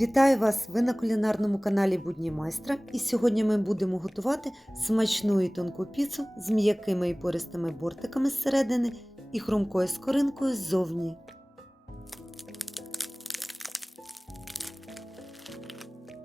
Вітаю вас! Ви на кулінарному каналі Будні Майстра. І сьогодні ми будемо готувати смачну і тонку піцу з м'якими і пористими бортиками зсередини і хрумкою скоринкою ззовні.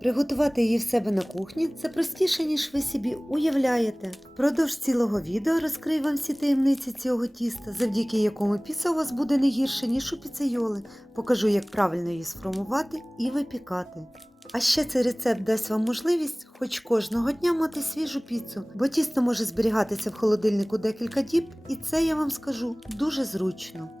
Приготувати її в себе на кухні це простіше, ніж ви собі уявляєте. Впродовж цілого відео розкрию вам всі таємниці цього тіста, завдяки якому піца у вас буде не гірше, ніж у піцейоли. Покажу, як правильно її сформувати і випікати. А ще цей рецепт дасть вам можливість хоч кожного дня мати свіжу піцу, бо тісто може зберігатися в холодильнику декілька діб, і це я вам скажу дуже зручно.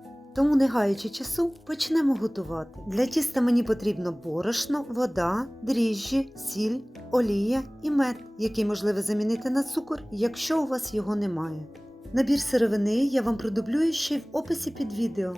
Тому, не гаючи часу, почнемо готувати. Для тіста мені потрібно борошно, вода, дріжджі, сіль, олія і мед, який можливо замінити на цукор, якщо у вас його немає. Набір сировини я вам продублюю ще й в описі під відео.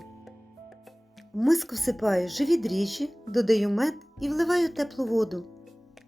В миску всипаю живі дріжджі, додаю мед і вливаю теплу воду.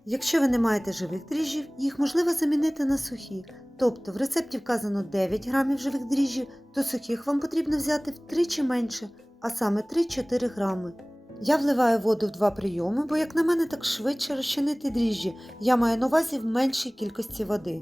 Якщо ви не маєте живих дріжджів, їх можливо замінити на сухі. Тобто в рецепті вказано 9 грамів живих дріжджів, то сухих вам потрібно взяти втричі менше, а саме 3-4 грами. Я вливаю воду в два прийоми, бо, як на мене, так швидше розчинити дріжджі. Я маю на увазі в меншій кількості води.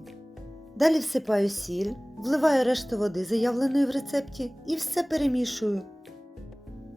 Далі всипаю сіль, вливаю решту води, заявленої в рецепті, і все перемішую.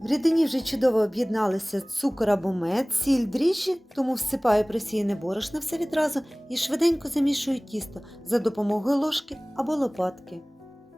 В рідині вже чудово об'єдналися цукор або мед, сіль, дріжджі, тому всипаю просіяне борошно все відразу і швиденько замішую тісто за допомогою ложки або лопатки.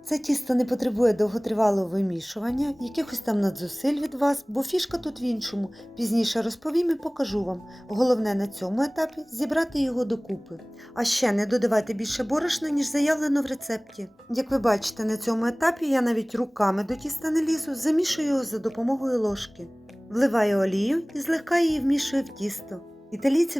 Це тісто не потребує довготривалого вимішування, якихось там надзусиль від вас, бо фішка тут в іншому. Пізніше розповім і покажу вам. Головне на цьому етапі зібрати його докупи. А ще не додавайте більше борошна, ніж заявлено в рецепті. Як ви бачите, на цьому етапі я навіть руками до тіста не лізу, замішую його за допомогою ложки. Вливаю олію і злегка її вмішую в тісто. Італійці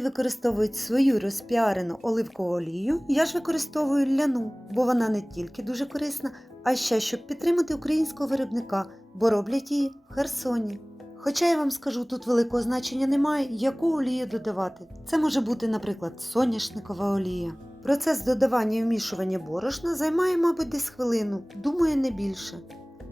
використовують свою розпіарену оливкову олію, я ж використовую ляну, бо вона не тільки дуже корисна, а ще щоб підтримати українського виробника, бо роблять її в Херсоні. Хоча я вам скажу, тут великого значення немає, яку олію додавати. Це може бути, наприклад, соняшникова олія. Процес додавання і вмішування борошна займає, мабуть, десь хвилину, думаю, не більше.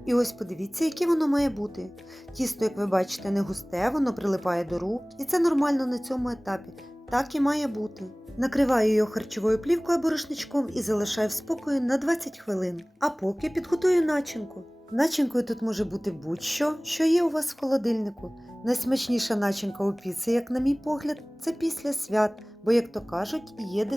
І ось подивіться, яке воно має бути. Тісто, як ви бачите, не густе, воно прилипає до рук, і це нормально на цьому етапі. Так і має бути. Накриваю його харчовою плівкою або рушничком і залишаю в спокої на 20 хвилин. А поки підготую начинку. Начинкою тут може бути будь-що, що є у вас в холодильнику. Найсмачніша начинка у піці, як на мій погляд, це після свят, бо, як то кажуть, є де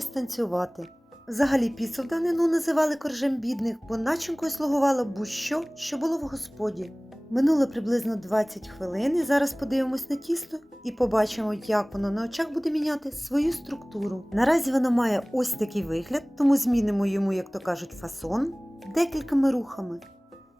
станцювати. Взагалі піцу в данину називали коржем бідних, бо начинкою слугувало будь-що, що було в господі. Минуло приблизно 20 хвилин і зараз подивимось на тісто і побачимо, як воно на очах буде міняти свою структуру. Наразі воно має ось такий вигляд, тому змінимо йому, як то кажуть, фасон декількома рухами.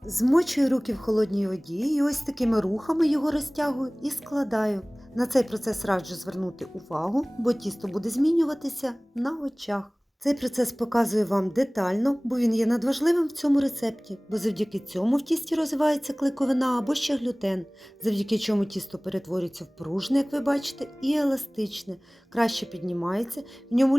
Змочую руки в холодній воді і ось такими рухами його розтягую і складаю. На цей процес раджу звернути увагу, бо тісто буде змінюватися на очах. Цей процес показую вам детально, бо він є надважливим в цьому рецепті, бо завдяки цьому в тісті розвивається клейковина або ще глютен, завдяки чому тісто перетворюється в пружне, як ви бачите, і еластичне, краще піднімається, в ньому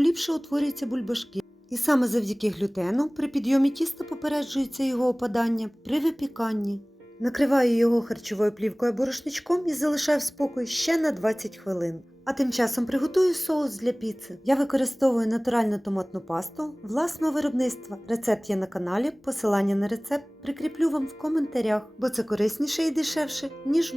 ліпше утворюються бульбашки. І саме завдяки глютену при підйомі тіста попереджується його опадання при випіканні. Накриваю його харчовою плівкою або рушничком і залишаю в спокій ще на 20 хвилин. А тим часом приготую соус для піци. Я використовую натуральну томатну пасту власного виробництва. Рецепт є на каналі, посилання на рецепт прикріплю вам в коментарях, бо це корисніше і дешевше, ніж в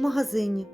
магазині.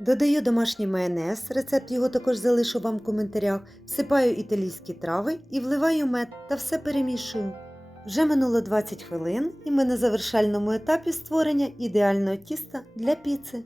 Додаю домашній майонез, рецепт його також залишу вам в коментарях, всипаю італійські трави і вливаю мед та все перемішую. Вже минуло 20 хвилин і ми на завершальному етапі створення ідеального тіста для піци.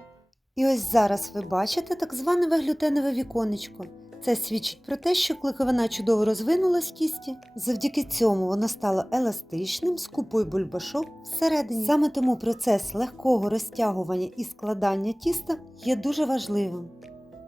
І ось зараз ви бачите так зване веглютенове віконечко. Це свідчить про те, що кликовина чудово розвинулась в тісті. Завдяки цьому воно стало еластичним з купою бульбашок всередині. Саме тому процес легкого розтягування і складання тіста є дуже важливим.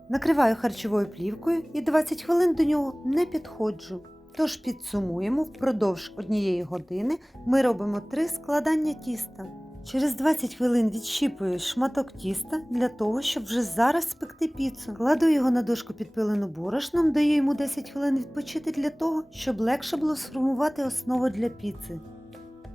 Накриваю харчовою плівкою і 20 хвилин до нього не підходжу. Тож підсумуємо, впродовж однієї години ми робимо три складання тіста. Через 20 хвилин відщіпую шматок тіста для того, щоб вже зараз спекти піцу. Кладу його на дошку підпилену борошном, даю йому 10 хвилин відпочити для того, щоб легше було сформувати основу для піци.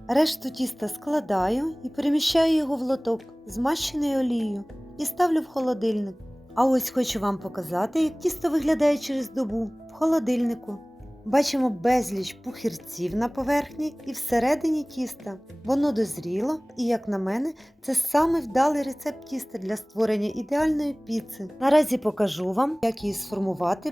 Решту тіста складаю і переміщаю його в лоток, змащений олією, і ставлю в холодильник. А ось хочу вам показати, як тісто виглядає через добу в холодильнику. Бачимо безліч пухірців на поверхні і всередині тіста. Воно дозріло, і, як на мене, це саме вдалий рецепт тіста для створення ідеальної піци. Наразі покажу вам, як її сформувати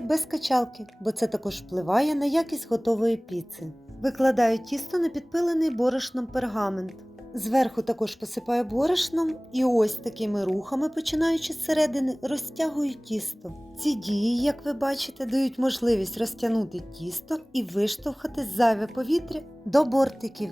без качалки, бо це також впливає на якість готової піци. Викладаю тісто на підпилений борошном пергамент. Зверху також посипаю борошном і ось такими рухами, починаючи з середини, розтягую тісто. Ці дії, як ви бачите, дають можливість розтягнути тісто і виштовхати зайве повітря до бортиків.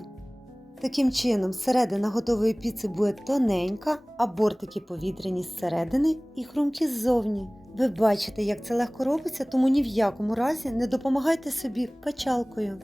Таким чином, середина готової піци буде тоненька, а бортики повітряні зсередини і хрумкі ззовні. Ви бачите, як це легко робиться, тому ні в якому разі не допомагайте собі качалкою.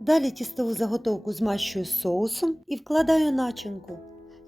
Далі тістову заготовку змащую соусом і вкладаю начинку.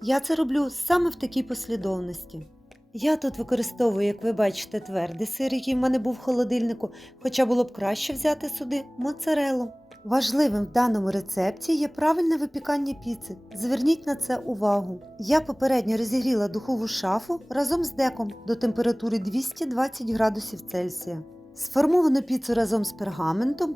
Я це роблю саме в такій послідовності. Я тут використовую, як ви бачите, твердий сир, який в мене був в холодильнику, хоча було б краще взяти сюди моцарелу. Важливим в даному рецепті є правильне випікання піци. Зверніть на це увагу. Я попередньо розігріла духову шафу разом з деком до температури 220 градусів Цельсія. Сформовану піцу разом з пергаментом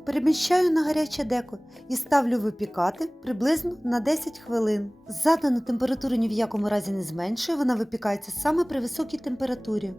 переміщаю на гаряче деко і ставлю випікати приблизно на 10 хвилин. Задану температуру ні в якому разі не зменшую, вона випікається саме при високій температурі.